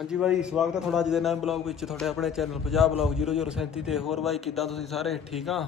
ਹਾਂਜੀ ਬਾਈ ਸਵਾਗਤ ਹੈ ਤੁਹਾਡਾ ਅੱਜ ਦੇ ਨਵੇਂ ਬਲੌਗ ਵਿੱਚ। ਤੁਹਾਡੇ ਆਪਣੇ ਚੈਨਲ ਪੰਜਾਬ ਬਲੌਗ 0037 ਤੇ ਹੋਰ ਬਾਈ ਕਿੱਦਾਂ ਤੁਸੀਂ ਸਾਰੇ? ਠੀਕ ਆ?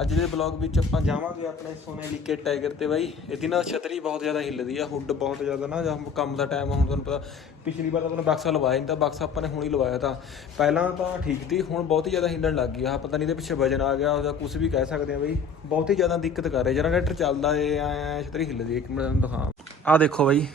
ਅੱਜ ਦੇ ਬਲੌਗ ਵਿੱਚ ਆਪਾਂ ਜਾਵਾਂਗੇ ਆਪਣੇ ਸੋਨੇ ਲੀਕੇ ਟਾਈਗਰ ਤੇ ਬਾਈ ਇਹਦੀ ਨਾ ਛਤਰੀ ਬਹੁਤ ਜ਼ਿਆਦਾ ਹਿੱਲਦੀ ਆ, ਹੁੱਡ ਬਹੁਤ ਜ਼ਿਆਦਾ ਨਾ। ਜਾਂ ਕੰਮ ਦਾ ਟਾਈਮ ਹੁਣ ਤੁਹਾਨੂੰ ਪਤਾ ਪਿਛਲੀ ਵਾਰ ਤਾਂ ਆਪਾਂ ਨੇ ਬਕਸਾ ਲਵਾਇਆ ਨਹੀਂ ਤਾਂ ਬਕਸਾ ਆਪਾਂ ਨੇ ਹੁਣ ਹੀ ਲਵਾਇਆ ਤਾਂ। ਪਹਿਲਾਂ ਤਾਂ ਠੀਕ ਸੀ, ਹੁਣ ਬਹੁਤ ਹੀ ਜ਼ਿਆਦਾ ਹਿੱਲਣ ਲੱਗ ਗਈ ਆ। ਪਤਾ ਨਹੀਂ ਇਹਦੇ ਪਿੱਛੇ ਵਜਨ ਆ ਗਿਆ ਉਹਦਾ ਕੁਝ ਵੀ ਕਹਿ ਸਕਦੇ ਆ ਬਾਈ ਬਹੁਤ ਹੀ ਜ਼ਿਆਦਾ ਦਿੱਕਤ ਕਰ ਰਿਹਾ। ਜਨਰੇਟਰ ਚੱਲਦਾ ਏ, ਐ ਛਤਰੀ ਹਿੱਲਦੀ ਇੱਕ ਮਿੰਟ ਤੁਹਾਨੂੰ ਦਿਖਾ ਆ ਦੇਖੋ ਬਾਈ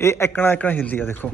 ਇਹ ਇੱਕਣਾ ਇਕਣਾ ਹਿੱਲਦੀ ਆ, ਦੇਖੋ।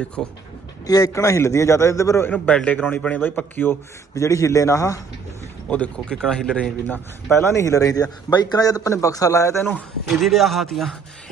ਦੇਖੋ। ਇਹ ਇੱਕ ਨਾ ਹਿੱਲਦੀ ਹੈ ਜ਼ਿਆਦਾ ਇਹਦੇ ਪਰ ਇਹਨੂੰ ਬੈਲਡੇ ਕਰਾਉਣੀ ਪੈਣੀ ਬਾਈ, ਪੱਕੀ ਉਹ, ਵੀ ਜਿਹੜੀ ਹਿੱਲੇ ਨਾ ਹਾਂ ਉਹ ਦੇਖੋ ਕਿੱਕਣਾ ਹਿੱਲ ਰਹੀ ਵੀ ਨਾ। ਪਹਿਲਾਂ ਨਹੀਂ ਹਿੱਲ ਰਹੀ ਸੀ ਬਾਈ ਇੱਕਣਾ ਜਦ ਆਪਾਂ ਨੇ ਬਕਸਾ ਲਾਇਆ ਤਾਂ ਇਹਨੂੰ, ਇਹਦੀ ਜਿਹੜੇ ਆਹ ਤੀਆਂ,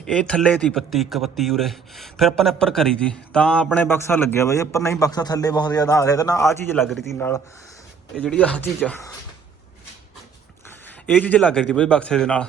ਇਹ ਥੱਲੇ ਤੀ ਪੱਤੀ, ਇੱਕ ਪੱਤੀ ਉਰੇ। ਫਿਰ ਆਪਾਂ ਨੇ ਉੱਪਰ ਕਰੀ ਤੀ ਤਾਂ ਆਪਣੇ ਬਕਸਾ ਲੱਗਿਆ ਬਾਈ ਉੱਪਰ ਨਹੀਂ ਬਕਸਾ ਥੱਲੇ ਬਹੁਤ ਜ਼ਿਆਦਾ ਆ ਰਿਹਾ ਤਾਂ ਨਾ ਆਹ ਚੀਜ਼ ਲੱਗ ਰਹੀ ਤੀ ਨਾਲ। ਇਹ ਜਿਹੜੀ ਆਹ ਚੀਜ਼ ਆ, ਇਹ ਚੀਜ਼ ਲੱਗ ਰਹੀ ਤੀ ਬਈ ਬਕਸੇ ਦੇ ਨਾਲ।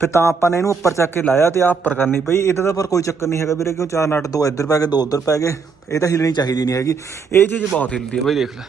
ਫਿਰ ਤਾਂ ਆਪਾਂ ਨੇ ਇਹਨੂੰ ਉੱਪਰ ਚੱਕ ਕੇ ਲਾਇਆ ਤੇ ਆ ਉੱਪਰ ਕਰਨੀ ਪਈ। ਇਹਦਾ ਤਾਂ ਪਰ ਕੋਈ ਚੱਕਰ ਨਹੀਂ ਹੈਗਾ ਵੀਰੇ, ਕਿਉਂ ਚਾਰ ਨਟ ਦੋ ਇੱਧਰ ਪੈ ਗਏ, ਦੋ ਉੱਧਰ ਪੈ ਗਏ। ਇਹ ਤਾਂ ਹਿੱਲਣੀ ਚਾਹੀਦੀ ਨਹੀਂ ਹੈਗੀ। ਇਹ ਚੀਜ਼ ਬਹੁਤ ਹਿੱਲਦੀ ਹੈ ਬਈ, ਦੇਖ ਲੈ।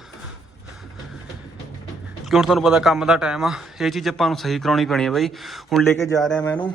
ਕਿਉਂ ਤੁਹਾਨੂੰ ਪਤਾ ਕੰਮ ਦਾ ਟਾਈਮ ਆ, ਇਹ ਚੀਜ਼ ਆਪਾਂ ਨੂੰ ਸਹੀ ਕਰਾਉਣੀ ਪੈਣੀ ਹੈ ਬਾਈ। ਹੁਣ ਲੈ ਕੇ ਜਾ ਰਿਹਾ ਮੈਂ ਇਹਨੂੰ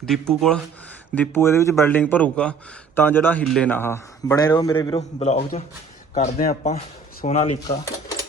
ਦੀਪੂ ਕੋਲ। ਦੀਪੂ ਇਹਦੇ ਵਿੱਚ ਬਿਲਡਿੰਗ ਭਰੂਗਾ, ਤਾਂ ਜਿਹੜਾ ਹਿੱਲੇ ਨਾ ਆ ਬਣੇ ਰਹੋ ਮੇਰੇ ਵੀਰੋ, ਬਲੌਗ 'ਚ। ਕਰਦੇ ਆ ਆਪਾਂ ਸੋਨਾਲੀਕਾ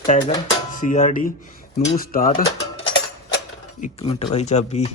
ਟਾਈਗਰ ਸੀਆਰਡੀ ਨੂੰ ਸਟਾਰਟ ਇੱਕ ਮਿੰਟ ਬਾਈ ਚਾਬੀ।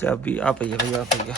ਚਾਬੀ ਆ ਪਈ ਆ ਬਈ ਆ ਪਈ ਆ।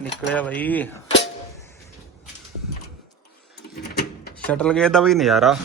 ਨਿਕਲਿਆ ਬਈ। ਸ਼ਟਲ ਗੇਟ ਦਾ ਵੀ ਨਜ਼ਾਰਾ।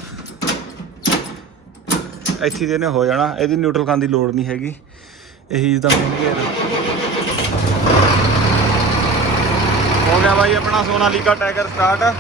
ਇੱਥੇ ਜਿਹਨੇ ਹੋ ਜਾਣਾ, ਇਹਦੀ ਨਿਊਟਰਲ ਕਰਨ ਦੀ ਲੋੜ ਨਹੀਂ ਹੈਗੀ। ਇਹੀ ਜਿਹਦਾ ਮੇਨ ਗੇਅਰ ਹੋ ਗਿਆ ਬਾਈ ਆਪਣਾ ਸੋਨਾਲੀਕਾ ਟਾਈਗਰ ਸਟਾਰਟ।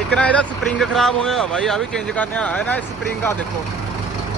ਇੱਕ ਨਾ ਇਹਦਾ ਸਪਰਿੰਗ ਖਰਾਬ ਹੋ ਗਿਆ ਬਾਈ ਆ ਵੀ ਚੇਂਜ ਕਰਨੇ ਆ ਹੈ ਨਾ ਸਪਰਿੰਗ ਆ ਦੇਖੋ।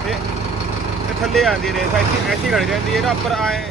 ਇਹ ਥੱਲੇ ਆਂਦੀ ਰੇਸ, ਐਸੀ ਐਸੀ ਖੜੀ ਰਹਿੰਦੀ ਹੈ। ਨਾ ਉੱਪਰ ਆਏ,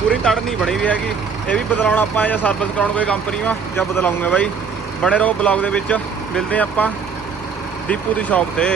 ਪੂਰੀ ਤੜ ਨਹੀਂ ਬਣੀ ਵੀ ਹੈਗੀ। ਇਹ ਵੀ ਬਦਲਾਉਣਾ ਆਪਾਂ ਜਾਂ ਸਰਵਿਸ ਕਰਾਉਣ ਕੋਈ ਕੰਪਨੀ ਵਾ, ਜਾਂ ਬਦਲਾਉਂਗੇ ਬਾਈ। ਬਣੇ ਰਹੋ ਬਲੌਗ ਦੇ ਵਿੱਚ, ਮਿਲਦੇ ਆਪਾਂ ਦੀਪੂ ਦੀ ਸ਼ਾਪ ਤੇ।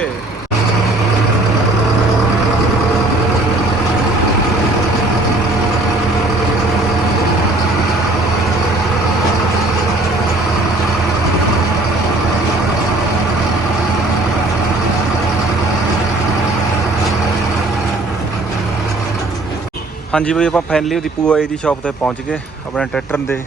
ਹਾਂਜੀ ਬਈ ਆਪਾਂ ਫਾਈਨਲੀ ਦੀਪੂ ਆਈ ਦੀ ਸ਼ਾਪ ਤੇ ਪਹੁੰਚ ਗਏ ਆਪਣੇ ਟਰੈਕਟਰ ਦੇ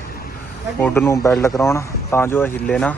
ਹੁੱਡ ਨੂੰ ਬੈਲਡ ਕਰਾਉਣ ਤਾਂ ਜੋ ਇਹ ਹਿੱਲੇ ਨਾ।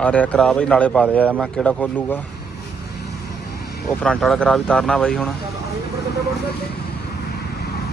ਆ ਰਿਹਾ ਕਰਾ ਬਈ ਨਾਲੇ ਪਾ ਦਿਆ ਮੈਂ ਕਿਹੜਾ ਖੋਲੂਗਾ? ਉਹ ਫਰੰਟ ਵਾਲਾ ਕਰਾ ਵੀ ਤਾਰਨਾ ਬਾਈ ਹੁਣ।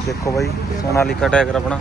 ਦੇਖੋ ਬਾਈ ਸੋਨਾਲੀਕਾ ਟਾਇਰ ਆਪਣਾ।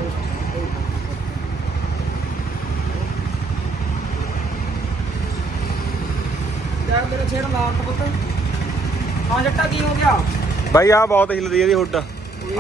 ਯਾਰ ਮੇਰੇ ਛੇੜ ਲਾਟ ਪੁੱਤ। ਹਾਂ ਜੱਟਾ ਕੀ ਹੋ ਗਿਆ? ਬਾਈ ਆ ਬਹੁਤ ਹਿੱਲਦੀ ਇਹਦੀ ਹੁੱਡ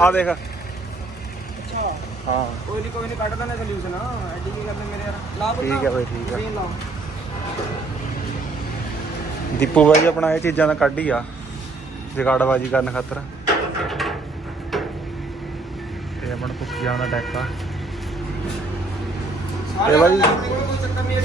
ਆ ਦੇਖ। ਅੱਛਾ। ਹਾਂ। ਕੋਈ ਨਹੀਂ ਕੋਈ ਨਹੀਂ ਕੱਢ ਦਿੰਦੇ ਸੋਲੂਸ਼ਨ ਐਡੀ ਕੀ ਗੱਲ ਹੈ ਮੇਰੇ ਯਾਰ। ਲਾ ਠੀਕ ਹੈ ਬਾਈ ਠੀਕ ਹੈ ਸਕਰੀਨ ਲਾ। ਦੀਪੂ ਬਾਈ ਆਪਣਾ ਇਹ ਚੀਜ਼ਾਂ ਦਾ ਕੱਢ ਹੀ ਆ। ਜਗਾੜਬਾਜੀ ਕਰਨ ਖਾਤਰ। ਤੇ ਆਪਣਾ ਕੁੱਕੀਆਂ ਦਾ ਡੈਕ ਆ ਬਾਈ- ਕੋਈ ਚੱਕਰ ਨਹੀਂ ਹੈ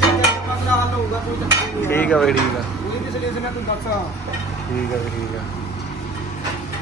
ਮਸਲਾ ਹੱਲ ਹੋਊਗਾ ਕੋਈ ਚੱਕਰ ਨਹੀਂ ਠੀਕ ਆ ਬਾਈ ਠੀਕ ਆ। ਕੋਈ ਵੀ ਸੋਲੂਸ਼ਨ ਹੈ ਤੂੰ ਦੱਸ। ਠੀਕ ਆ ਬਾਈ ਠੀਕ ਆ।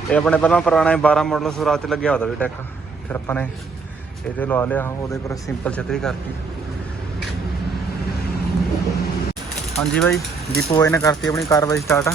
ਇਹ ਆਪਣੇ ਪਹਿਲਾਂ ਪੁਰਾਣਾ 12 ਮਾਡਲ ਸੁਰਾਤ ਤੇ ਲੱਗਿਆ ਹੋਦਾ ਵੀ ਟੈਕ ਫਿਰ ਆਪਾਂ ਨੇ ਇਹਦੇ ਲਵਾ ਲਿਆ, ਉਹਦੇ ਪਰ ਸਿੰਪਲ ਛਤਰੀ ਕਰਤੀ। ਹਾਂਜੀ ਬਾਈ, ਦੀਪੂ ਬਾਈ ਨੇ ਕਰਤੀ ਆਪਣੀ ਕਾਰਵਾਈ ਸਟਾਰਟ ਆ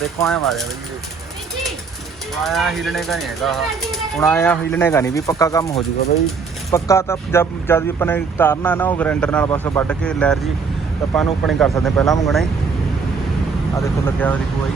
ਦੇਖੋ ਆਇਆ ਮਾਰਿਆ ਬਾਈ ਆਇਆ ਹਿਲਣੇ ਦਾ ਨਹੀਂ ਹੈਗਾ ਹੁਣ ਆਇਆ ਹਿਲਣੇ ਦਾ ਨਹੀਂ ਵੀ ਪੱਕਾ ਕੰਮ ਹੋ ਜਾਊਗਾ ਬਾਈ। ਪੱਕਾ ਤਾਂ ਜਦ ਜਦ ਵੀ ਆਪਾਂ ਨੇ ਤਾਰਨਾ ਨਾ, ਉਹ ਗ੍ਰਾਈਂਡਰ ਨਾਲ ਬਸ ਵੱਢ ਕੇ ਲਹਿਰ ਜੀ ਤਾਂ ਆਪਾਂ ਨੂੰ ਆਪਣੇ ਕਰ ਸਕਦੇ ਪਹਿਲਾਂ ਮੰਗਣਾ ਹੀ। ਆ ਦੇਖੋ, ਲੱਗਿਆ ਹੋਇਆ ਦੀਪੂ ਬਾਈ।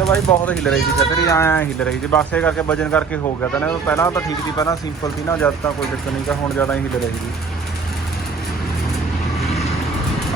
ਤਾਂ ਬਾਈ ਬਹੁਤ ਹਿੱਲ ਰਹੀ ਸੀ ਛਤਰੀ ਆਇਆ ਹਿੱਲ ਰਹੀ ਸੀ। ਬਸ ਇਹ ਕਰਕੇ ਵਜਨ ਕਰਕੇ ਹੋ ਗਿਆ। ਤਾਂ ਨਾ ਪਹਿਲਾਂ ਤਾਂ ਠੀਕ ਸੀ, ਪਹਿਲਾਂ ਸਿੰਪਲ ਸੀ ਨਾ, ਜਦ ਤਾਂ ਕੋਈ ਦਿੱਕਤ ਨਹੀਂ ਤਾਂ ਹੁਣ ਜ਼ਿਆਦਾ ਹਿੱਲ ਰਹੀ ਸੀ।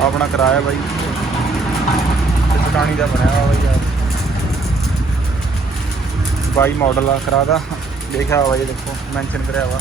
ਆਪਣਾ ਕਿਰਾਇਆ ਬਾਈ। ਤੇ ਦਾ ਬਣਿਆ ਹੋਇਆ ਬਾਈ ਯਾਰ ਬਾਈ ਮਾਡਲ ਆ ਕਰਾ ਦਾ। ਦੇਖਿਆ ਹੋਇਆ ਜੀ ਦੇਖੋ ਮੈਂਸ਼ਨ ਕਰਿਆ ਵਾ।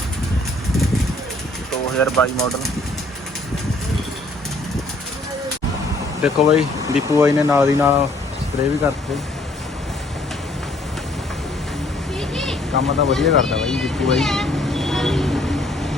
2022 ਮਾਡਲ ਦੇਖੋ ਬਾਈ, ਦੀਪੂ ਬਾਈ ਨੇ ਨਾਲ ਦੀ ਨਾਲ ਸਪਰੇਅ ਵੀ ਕਰਤੇ। ਕੰਮ ਤਾਂ ਵਧੀਆ ਕਰਦਾ ਬਾਈ ਦੀਪੂ ਬਾਈ।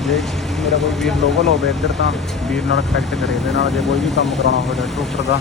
ਜੇ ਮੇਰਾ ਕੋਈ ਵੀਰ ਲੋਕਲ ਹੋਵੇ ਇੱਧਰ ਤਾਂ ਵੀਰ ਨਾਲ ਕਨੈਕਟ ਕਰੇ, ਇਹਦੇ ਨਾਲ ਜੇ ਕੋਈ ਵੀ ਕੰਮ ਕਰਾਉਣਾ ਹੋਵੇ ਟਰੈਕਟਰ ਦਾ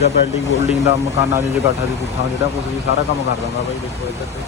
ਜਾਂ ਬਿਲਡਿੰਗ ਬੋਲਡਿੰਗ ਦਾ, ਮਕਾਨਾਂ ਦੀ ਜਗਾਠਾ ਦੀ ਪੁੱਠਾ ਜਿਹੜਾ ਕੁਝ ਵੀ ਸਾਰਾ ਕੰਮ ਕਰ ਦਿੰਦਾ ਬਾਈ ਦੇਖੋ ਇੱਧਰ ਤੇ।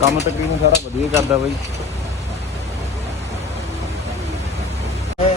ਕੰਮ ਤਕਰੀਬਨ ਸਾਰਾ ਵਧੀਆ ਕਰਦਾ ਬਾਈ।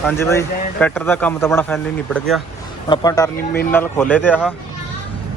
ਹਾਂਜੀ ਬਾਈ ਟਰੈਕਟਰ ਦਾ ਕੰਮ ਤਾਂ ਆਪਣਾ ਫਾਈਨਲੀ ਨਿਬੜ ਗਿਆ। ਹੁਣ ਆਪਾਂ ਟਰਨਿੰਗ ਮੇਨ ਨਾਲ ਖੋਲੇ ਤੇ ਆਹ।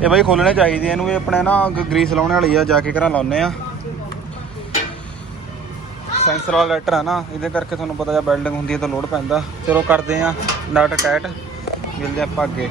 ਇਹ ਬਾਈ ਖੋਲਣੇ ਚਾਹੀਦੇ ਇਹਨੂੰ ਇਹ ਆਪਣੇ ਨਾ ਗਰੀਸ ਲਾਉਣੇ ਵਾਲੀ ਆ, ਜਾ ਕੇ ਘਰਾਂ ਲਾਉਨੇ ਆ। ਸੈਂਸਰ ਵਾਲਾ ਲੈਟਰ ਆ ਨਾ, ਇਹਦੇ ਕਰਕੇ ਤੁਹਾਨੂੰ ਪਤਾ ਜਾਂ ਬਿਲਡਿੰਗ ਹੁੰਦੀ ਹੈ ਤਾਂ ਲੋਡ ਪੈਂਦਾ। ਚਲੋ ਕਰਦੇ ਆ, ਨਟ ਟੈਟ ਮਿਲਦੇ ਆਪਾਂ ਅੱਗੇ।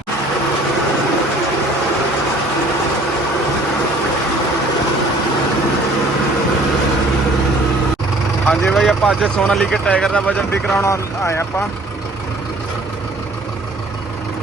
ਹਾਂਜੀ ਬਾਈ, ਆਪਾਂ ਅੱਜ ਸੋਨਾਲੀਕੇ ਟਾਈਗਰ ਦਾ ਵਜਨ ਵੀ ਕਰਾਉਣ ਆਏ ਆਪਾਂ।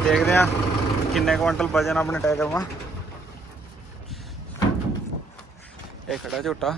ਦੇਖਦੇ ਆ। ਕਿੰਨੇ ਕੁਇੰਟਲ ਵਜਨ ਆਪਣੇ ਟਾਈਗਰ ਦਾ ਇਹ ਖੜਾ ਝੋਟਾ।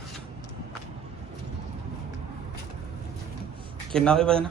ਕਿੰਨਾ ਦੇ ਵਜਨ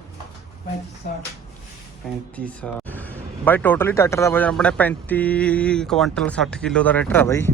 3500 ਬਾਈ ਟੋਟਲੀ ਟਰੈਕਟਰ ਦਾ ਵਜਨ ਆਪਣੇ 35 ਕੁਇੰਟਲ 60 ਕਿਲੋ ਦਾ ਟਰੈਕਟਰ ਆ ਬਾਈ।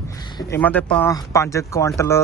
ਇਹਨਾਂ ਤੇ ਆਪਾਂ 5 ਕੁਇੰਟਲ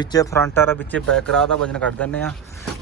ਵਿੱਚ ਫਰੰਟ ਆ ਵਿੱਚ ਬੈਕ ਰਾ ਦਾ ਵਜਨ ਕੱਢ ਦਿੰਨੇ ਆ।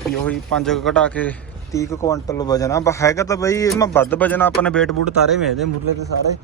ਵੀ ਉਹੀ 5 ਘਟਾ ਕੇ 30 ਕੁ ਕੁਇੰਟਲ ਵਜਨ ਆ। ਹੈਗਾ ਤਾਂ ਬਾਈ ਇਹ ਮੈਂ ਵੱਧ ਵਜਨ ਆ ਆਪਾਂ ਨੇ weight ਬੂਟ ਤਾਰੇ ਵੇ ਇਹਦੇ ਮੁਰਲੇ ਤੇ ਸਾਰੇ।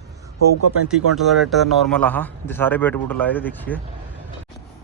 ਪਊਗਾ 35 ਕੁਇੰਟਲ ਦਾ ਰੇਟ ਦਾ ਨਾਰਮਲ ਆਹ ਜੇ ਸਾਰੇ ਵੇਟ ਬੂਟ ਲਾਏ ਤੇ ਦੇਖੀਏ।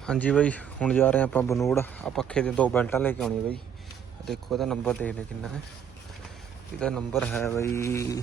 ਹਾਂਜੀ ਬਾਈ, ਹੁਣ ਜਾ ਰਹੇ ਆਪਾਂ ਬਨੂੜ। ਆ ਪੱਖੇ ਦੇ ਦੋ ਬੈਲਟਾਂ ਲੈ ਕੇ ਆਉਣੀ ਬਾਈ। ਦੇਖੋ, ਇਹਦਾ ਨੰਬਰ ਦੇਖ ਲੈ ਕਿੰਨਾ ਹੈ। ਇਹਦਾ ਨੰਬਰ ਹੈ ਬਾਈ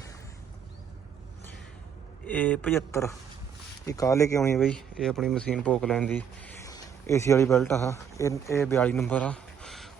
ਇਹ 75 ਇਹ ਕਾਹ ਲੈ ਕੇ ਆਉਣੀ ਬਾਈ। ਇਹ ਆਪਣੀ ਮਸ਼ੀਨ ਪੋਕ ਲੈਣ ਦੀ ਏਸੀ ਵਾਲੀ ਬੈਲਟ ਆ ਇਹ ਇਹ 42 ਨੰਬਰ ਆ।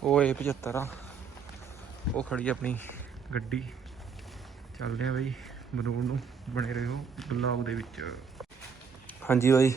ਉਹ ਇਹ 75 ਆ। ਉਹ ਖੜੀ ਆਪਣੀ ਗੱਡੀ। ਚੱਲਦੇ ਆ ਬਾਈ। ਬਨੂੜ ਨੂੰ ਬਣੇ ਰਹੋ ਬਲੌਗ ਦੇ ਵਿੱਚ। ਹਾਂਜੀ ਬਾਈ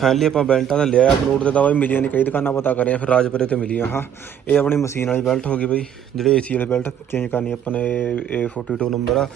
ਫਾਈਨਲੀ ਆਪਾਂ ਬੈਲਟਾਂ ਤਾਂ ਲਿਆ ਅਪਲੋਡ ਤੇ ਤਾਂ ਬਾਈ ਮਿਲੀਆਂ ਨਹੀਂ ਕਈ ਦੁਕਾਨਾਂ ਪਤਾ ਕਰਿਆ, ਫਿਰ ਰਾਜਪੁਰੇ ਤੇ ਮਿਲੀ ਹਾਂ। ਇਹ ਆਪਣੀ ਮਸ਼ੀਨ ਵਾਲੀ ਬੈਲਟ ਹੋ ਗਈ ਬਾਈ, ਜਿਹੜੇ ਏਸੀ ਵਾਲੇ ਬੈਲਟ ਚੇਂਜ ਕਰਨੀ ਆਪਾਂ ਨੇ ਇਹ 42 ਨੰਬਰ ਆ,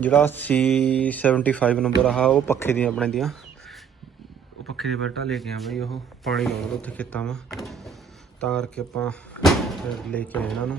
ਜਿਹੜਾ C75 ਨੰਬਰ ਆ, ਉਹ ਪੱਖੇ ਦੀਆਂ ਆਪਣੇ ਦੀਆਂ। ਉਹ ਪੱਖੇ ਦੀ ਬੈਲਟਾਂ ਲੈ ਕੇ ਆ ਬਾਈ, ਉਹ ਪਾਣੀ ਲਾਉਂਦਾ ਉੱਥੇ ਖੇਤਾਂ 'ਮਾ। ਤਾਂ ਕਰਕੇ ਆਪਾਂ ਲੈ ਕੇ ਆਏ ਇਹਨਾਂ ਨੂੰ।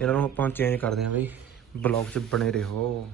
ਇਹਨਾਂ ਨੂੰ ਆਪਾਂ ਚੇਂਜ ਕਰਦੇ ਆ ਬਾਈ ਬਲੌਗ 'ਚ ਬਣੇ ਰਹੋ।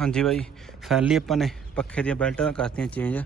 ਹਾਂਜੀ ਬਾਈ ਫਾਈਨਲੀ ਆਪਾਂ ਨੇ ਪੱਖੇ ਦੀਆਂ ਬੈਲਟਾਂ ਕਰਤੀਆਂ ਚੇਂਜ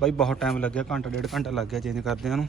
ਬਾਈ, ਬਹੁਤ ਟਾਈਮ ਲੱਗਿਆ, ਘੰਟਾ ਡੇਢ ਘੰਟਾ ਲੱਗ ਗਿਆ ਚੇਂਜ ਕਰਦਿਆਂ ਨੂੰ।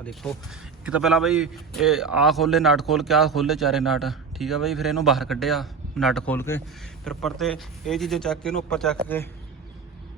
ਆ ਦੇਖੋ, ਇੱਕ ਤਾਂ ਪਹਿਲਾਂ ਬਾਈ, ਇਹ ਆ ਖੋਲੇ ਨਟ ਖੋਲ ਕੇ ਆ ਖੋਲੇ ਚਾਰੇ ਨਟ। ਠੀਕ ਆ ਬਾਈ, ਫਿਰ ਇਹਨੂੰ ਬਾਹਰ ਕੱਢਿਆ, ਨਟ ਖੋਲ ਕੇ। ਫਿਰ ਉੱਪਰ ਤੇ ਇਹ ਚੀਜ਼ਾਂ ਚੱਕ ਕੇ ਇਹਨੂੰ ਉੱਪਰ ਚੱਕ ਕੇ,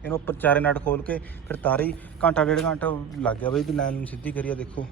ਇਹਨੂੰ ਉੱਪਰ ਚਾਰੇ ਨਟ ਖੋਲ ਕੇ, ਫਿਰ ਤਾਰੀ ਘੰਟਾ ਡੇਢ ਘੰਟਾ ਲੱਗ ਗਿਆ ਬਾਈ ਕਿ ਲਾਈਨ ਨੂੰ ਸਿੱਧੀ ਕਰੀਆ ਦੇਖੋ।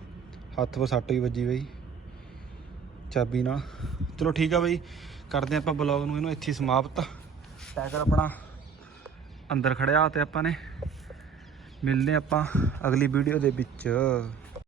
ਹੱਥ 'ਤੇ ਸੱਟ ਵੀ ਵੱਜੀ ਬਾਈ। ਚਾਬੀ ਨਾਲ। ਚਲੋ ਠੀਕ ਆ ਬਾਈ, ਕਰਦੇ ਆਪਾਂ ਬਲੌਗ ਨੂੰ, ਇਹਨੂੰ ਇੱਥੇ ਸਮਾਪਤ। ਟਾਈਗਰ ਆਪਣਾ ਅੰਦਰ ਖੜਿਆ ਤੇ ਆਪਾਂ ਨੇ ਮਿਲਦੇ ਆਪਾਂ ਅਗਲੀ ਵੀਡੀਓ ਦੇ ਵਿੱਚ।